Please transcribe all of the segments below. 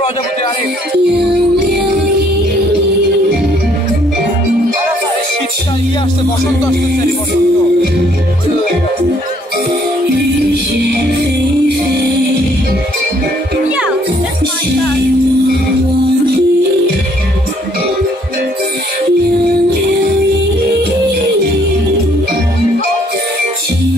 প্রজাপতি আরেক শীতকাল ইয়ে আসছে বসন্ত আসতে বসন্ত।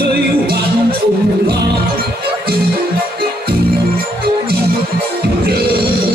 面对万重浪，热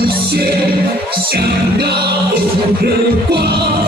血像那红日光。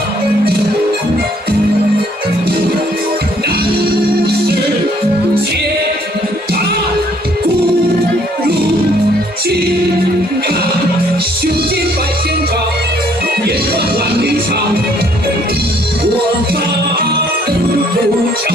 不长，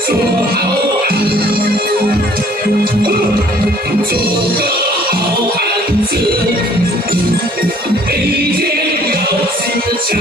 做好汉，做个好汉子，每天要自强。